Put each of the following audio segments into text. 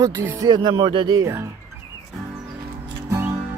vou dizer namoraria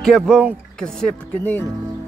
que é bom que ser pequenino.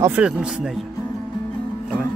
Alfredo Meceneiro. Está bem?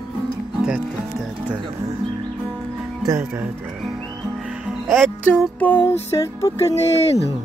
É tão bom ser pequenino.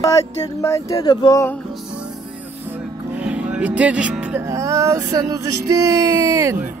Vai ter mãe, ter avós. E ter esperança no destino.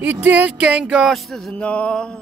E ter quem gosta de nós.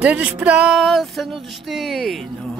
Ter esperança no destino.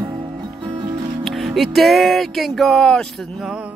E ter quem gosta de nós.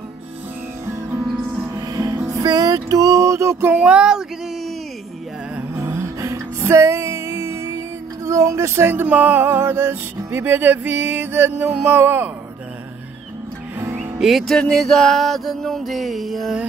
Ver tudo com alegria. Sem longas sem demoras, viver a vida numa hora, eternidade num dia.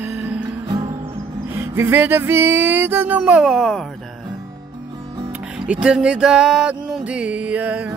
Viver a vida numa hora, eternidade num dia.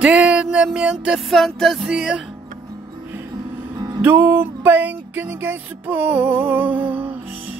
Ter na mente a fantasia do bem que ninguém supôs.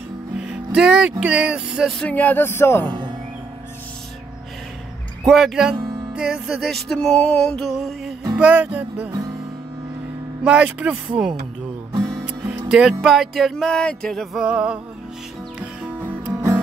Ter crença sonhada só com a grandeza deste mundo para mais profundo. Ter pai, ter mãe, ter avós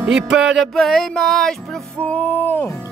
e para bem mais profundo.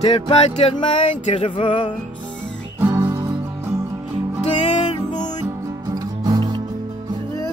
Ter pai, ter mãe, ter avós. Ter muito.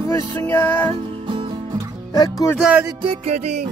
Vou sonhar, acordar e ter carinho.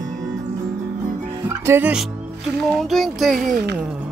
Ter este do mundo inteirinho.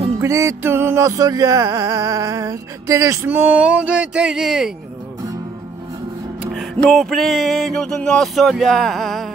Um grito do nosso olhar, ter este mundo inteirinho. No brilho do nosso olhar,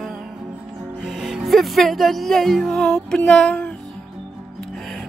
viver alheio ao penar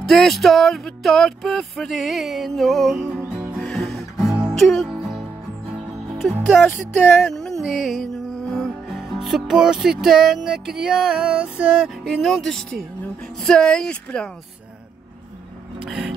deste orbe torpe ferino. Tu, tu estás eterno menino. Supor-se eterna criança e num destino sem esperança.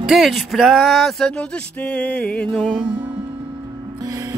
Ter esperança no destino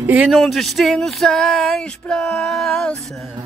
e num destino sem esperança.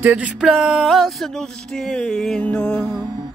Ter esperança no destino.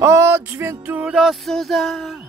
Oh desventura, oh saudade,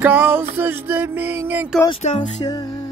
causas da minha inconstância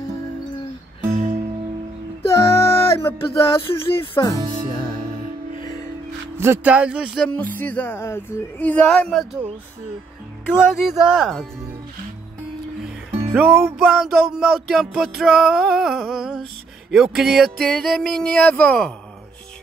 dai-me pedaços de infância, detalhes da mocidade e dai-me a doce claridade. Roubando o meu tempo atrás, eu queria ter a minha voz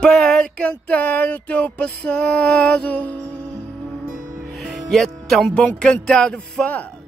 para cantar o teu passado. E é tão bom cantar o fado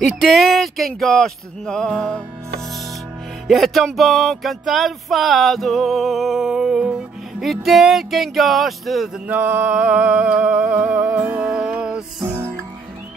e ter quem gosta de nós. E é tão bom cantar o fado e ter quem gosta de nós.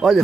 Olha.